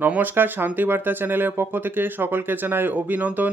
নমস্কার শান্তিবার্তা চ্যানেলের পক্ষ থেকে সকলকে জানাই অভিনন্দন।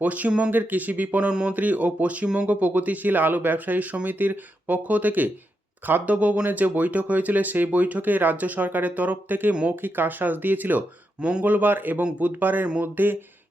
পশ্চিমবঙ্গের কৃষি বিপণন মন্ত্রী ও পশ্চিমবঙ্গ প্রগতিশীল আলু ব্যবসায়ী সমিতির পক্ষ থেকে খাদ্য ভবনে যে বৈঠক হয়েছিল, সেই বৈঠকে রাজ্য সরকারের তরফ থেকে মৌখিক আশ্বাস দিয়েছিল। মঙ্গলবার এবং বুধবারের মধ্যে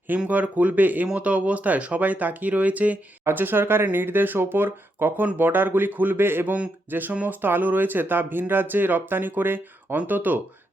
হিমঘর খুলবে এমতো অবস্থায় সবাই তাকিয়ে রয়েছে। রাজ্য সরকারের নির্দেশ ওপর কখন বর্ডারগুলি খুলবে এবং যে সমস্ত আলু রয়েছে তা ভিন রাজ্যে রপ্তানি করে অন্তত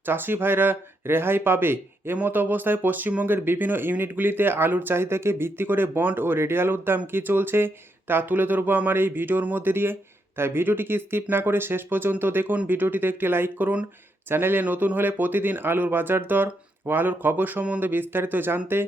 চাষি ভাইরা রেহাই পাবে। এমতো অবস্থায় পশ্চিমবঙ্গের বিভিন্ন ইউনিটগুলিতে আলুর চাহিদাকে ভিত্তি করে বন্ড ও রেডি আলুর দাম কী চলছে, তা তুলে ধরবো আমার এই ভিডিওর মধ্যে দিয়ে। তাই ভিডিওটিকে স্কিপ না করে শেষ পর্যন্ত দেখুন, ভিডিওটিতে একটি লাইক করুন। চ্যানেলে নতুন হলে প্রতিদিন আলুর বাজার দর ও আলুর খবর সম্বন্ধে বিস্তারিত জানতে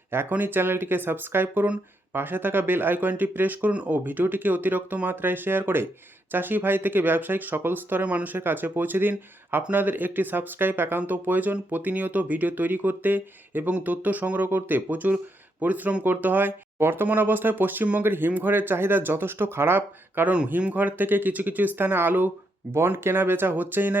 এখনই চ্যানেলটিকে সাবস্ক্রাইব করুন। পাশে থাকা বেল আইকনটি প্রেস করুন ও ভিডিওটিকে অতিরিক্ত মাত্রায় শেয়ার করে চাষি ভাই থেকে ব্যবসায়িক সকল স্তরের মানুষের কাছে পৌঁছে দিন। আপনাদের একটি সাবস্ক্রাইব একান্ত প্রয়োজন। প্রতিনিয়ত ভিডিও তৈরি করতে এবং তথ্য সংগ্রহ করতে প্রচুর পরিশ্রম করতে হয়। বর্তমান অবস্থায় পশ্চিমবঙ্গের হিমঘরের চাহিদা যথেষ্ট খারাপ। কারণ হিমঘর থেকে কিছু কিছু স্থানে আলু বন্ড কেনা বেচা হচ্ছেই না।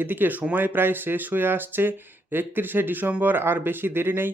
এদিকে সময় প্রায় শেষ হয়ে আসছে। একত্রিশে ডিসেম্বর আর বেশি দেরি নেই।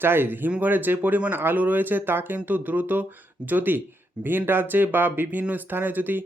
চাই হিমঘরে যে পরিমাণ আলু রয়েছে তা কিন্তু দ্রুত যদি ভিন রাজ্যে বা বিভিন্ন স্থানে যদি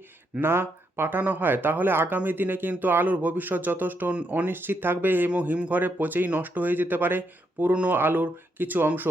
না পাঠানো হয়, তাহলে আগামী দিনে কিন্তু আলুর ভবিষ্যৎ যথেষ্ট অনিশ্চিত থাকবে এবং হিমঘরে পচেই নষ্ট হয়ে যেতে পারে পুরনো আলুর কিছু অংশ।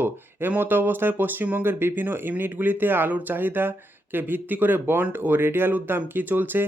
এমতো অবস্থায় পশ্চিমবঙ্গের বিভিন্ন ইউনিটগুলিতে আলুর চাহিদাকে ভিত্তি করে বন্ড ও রেডি আলুর দাম কী চলছে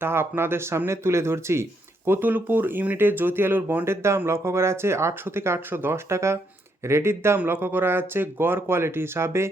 তা আপনাদের সামনে তুলে ধরছি। কতুলপুর ইউনিটে জ্যোতি আলুর বন্ডের দাম লক্ষ্য করা আছে আটশো থেকে আটশো দশ টাকা। রেডির দাম লক্ষ্য করা যাচ্ছে গড় কোয়ালিটি হিসাবে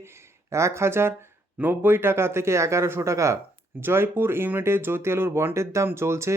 এক হাজার নব্বই টাকা থেকে এগারোশো টাকা। জয়পুর ইউনিটে জ্যোতি আলুর বন্ডের দাম চলছে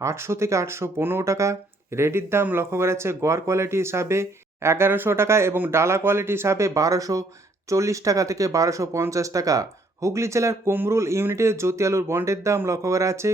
আটশো থেকে আটশো পনেরো টাকা। রেডির দাম লক্ষ্য করা যাচ্ছে গড় কোয়ালিটি হিসাবে এগারোশো টাকা এবং ডালা কোয়ালিটি হিসাবে বারোশো চল্লিশ টাকা থেকে বারোশো পঞ্চাশ টাকা। হুগলি জেলার কুমরুল ইউনিটে জ্যোতি আলুর বন্ডের দাম লক্ষ্য করা আছে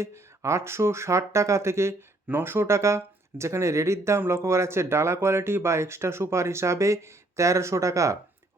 আটশো ষাট টাকা থেকে নশো টাকা। যেখানে রেডির দাম লক্ষ্য করা যাচ্ছে ডালা কোয়ালিটি বা এক্সট্রা সুপার হিসাবে তেরোশো টাকা।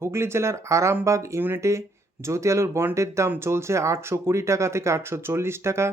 হুগলি জেলার আরামবাগ ইউনিটে জ্যোতি আলুর বন্ডের দাম চলছে আটশো কুড়ি টাকা থেকে আটশো চল্লিশ টাকা।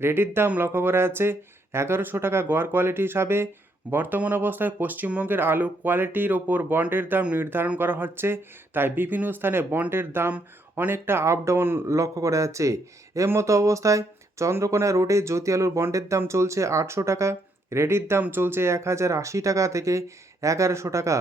রেডির দাম লক্ষ্য করা যাচ্ছে এগারোশো টাকা গড় কোয়ালিটি হিসাবে। বর্তমান অবস্থায় পশ্চিমবঙ্গের আলুর কোয়ালিটির ওপর বন্ডের দাম নির্ধারণ করা হচ্ছে, তাই বিভিন্ন স্থানে বন্ডের দাম অনেকটা আপ ডাউন লক্ষ্য করা যাচ্ছে। এর মতো অবস্থায় চন্দ্রকোনা রোডে জ্যোতি আলুর বন্ডের দাম চলছে আটশো টাকা। রেডির দাম চলছে এক হাজার আশি টাকা থেকে এগারোশো টাকা।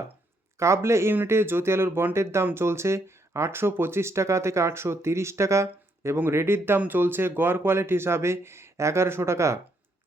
কাবলে ইউনিটে জ্যোতি আলুর বন্ডের দাম চলছে আটশো পঁচিশ টাকা থেকে আটশো তিরিশ টাকা এবং রেডির দাম চলছে গড় কোয়ালিটি হিসাবে এগারোশো টাকা।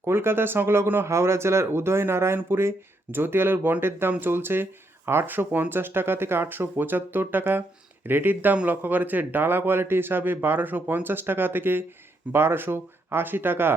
কলকাতা সংলগ্ন হাওড়া জেলার উদয়নারায়ণপুরে জ্যোতি আলুর বন্ডের দাম চলছে আটশো পঞ্চাশ টাকা থেকে আটশো পঁচাত্তর টাকা। রেডির দাম লক্ষ্য করেছে ডালা কোয়ালিটি হিসাবে বারোশো পঞ্চাশ টাকা থেকে বারোশো আশি টাকা।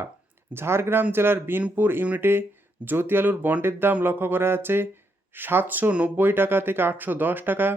ঝাড়গ্রাম জেলার বিনপুর ইউনিটে জ্যোতি আলুর বন্ডের দাম লক্ষ্য করা আছে সাতশো নব্বই টাকা থেকে আটশো দশ টাকা,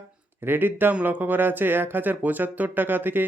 রেডির দাম লক্ষ্য করা আছে এক হাজার পঁচাত্তর টাকা থেকে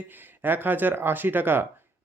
এক হাজার আশি টাকা।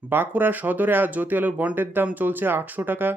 বাঁকুড়া সদরে আজ জ্যোতি আলুর বন্ডের দাম চলছে আটশো টাকা,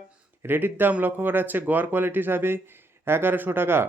রেডির দাম লক্ষ্য করা যাচ্ছে গড় কোয়ালিটি হিসাবে এগারোশো টাকা।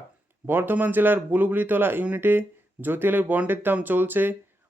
বর্ধমান জেলার বুলুবুলিতলা ইউনিটে জ্যোতি আলুর বন্ডের দাম চলছে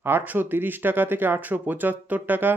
আটশো তিরিশ টাকা থেকে আটশো পঁচাত্তর টাকা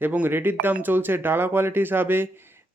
এবং রেডির দাম চলছে ডালা কোয়ালিটি হিসাবে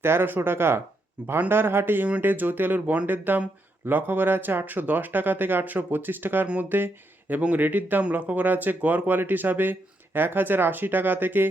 তেরোশো টাকা। ভান্ডারহাটি ইউনিটে জ্যোতি আলুর বন্ডের দাম লক্ষ্য করা আছে আটশো দশ টাকা থেকে আটশো পঁচিশ টাকার মধ্যে এবং রেডির দাম লক্ষ্য করা যাচ্ছে গড় কোয়ালিটি হিসাবে এক হাজার আশি টাকা থেকে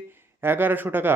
এগারোশো টাকা।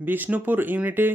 বিষ্ণুপুর ইউনিটে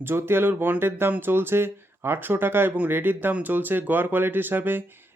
জ্যোতি আলুর বন্ডের দাম চলছে আটশো টাকা এবং রেডির দাম চলছে গড় কোয়ালিটি হিসাবে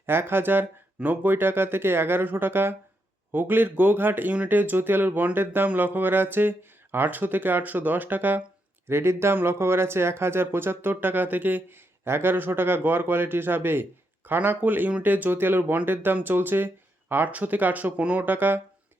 এক হাজার নব্বই টাকা থেকে এগারোশো টাকা। হুগলির গোঘাট ইউনিটে জ্যোতি আলুর বন্ডের দাম লক্ষ্য করা আছে আটশো থেকে আটশো দশ টাকা। রেডির দাম লক্ষ্য করা যাচ্ছে এক হাজার পঁচাত্তর টাকা থেকে এগারোশো টাকা গড় কোয়ালিটি হিসাবে। খানাকুল ইউনিটের জ্যোতি আলুর বন্ডের দাম চলছে আটশো থেকে আটশো পনেরো টাকা।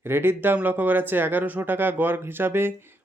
রেডির দাম লক্ষ্য করা যাচ্ছে এগারোশো টাকা গড় হিসাবে।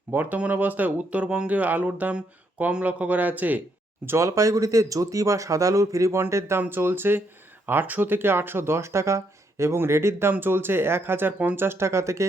বর্তমান অবস্থায় উত্তরবঙ্গে আলুর দাম কম লক্ষ্য করা আছে জলপাইগুড়িতে জ্যোতি বা সাদা আলুর ফ্রি বন্ডের দাম চলছে আটশো থেকে আটশো দশ টাকা এবং রেডির দাম চলছে এক হাজার পঞ্চাশ টাকা থেকে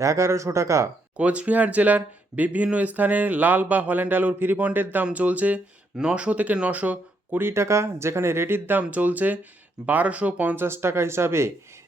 এগারোশো টাকা। কোচবিহার জেলার বিভিন্ন স্থানে লাল বা হল্যান্ড আলুর ফ্রি বন্ডের দাম চলছে নশো থেকে নশো কুড়ি টাকা, যেখানে রেডির দাম চলছে বারোশো পঞ্চাশ টাকা হিসাবে।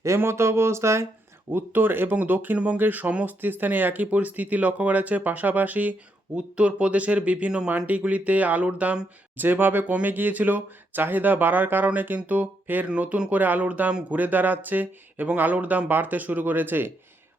এমতো অবস্থায় উত্তর এবং দক্ষিণবঙ্গের সমস্ত স্থানে একই পরিস্থিতি লক্ষ্য করা যাচ্ছে। পাশাপাশি উত্তরপ্রদেশের বিভিন্ন মান্ডিগুলিতে আলুর দাম যেভাবে কমে গিয়েছিল, চাহিদা বাড়ার কারণে কিন্তু ফের নতুন করে আলুর দাম ঘুরে দাঁড়াচ্ছে এবং আলুর দাম বাড়তে শুরু করেছে।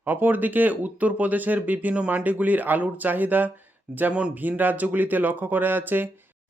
অপরদিকে উত্তরপ্রদেশের বিভিন্ন মান্ডিগুলির আলুর চাহিদা যেমন ভিন রাজ্যগুলিতে লক্ষ্য করা যাচ্ছে,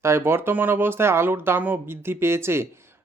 তাই বর্তমান অবস্থায় আলুর দামও বৃদ্ধি পেয়েছে।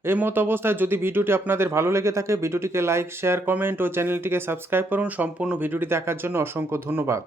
এই মতো অবস্থায় যদি ভিডিওটি আপনাদের ভালো লেগে থাকে, ভিডিওটিকে লাইক, শেয়ার, কমেন্ট ও চ্যানেলটিকে সাবস্ক্রাইব করুন। সম্পূর্ণ ভিডিওটি দেখার জন্য অসংখ্য ধন্যবাদ।